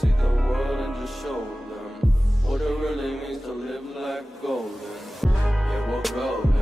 see the world and just show them what it really means to live like golden. Yeah, we're golden.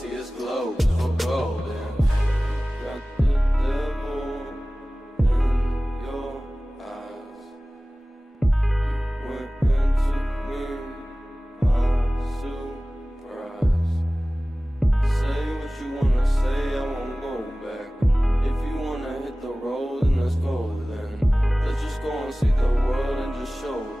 see the world and just show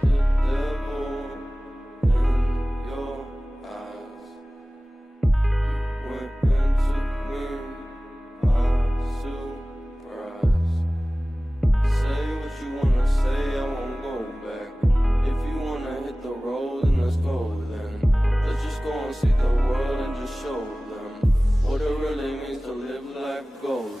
really means to live life gold.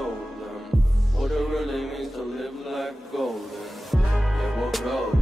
told them what it really means to live like golden. It will go.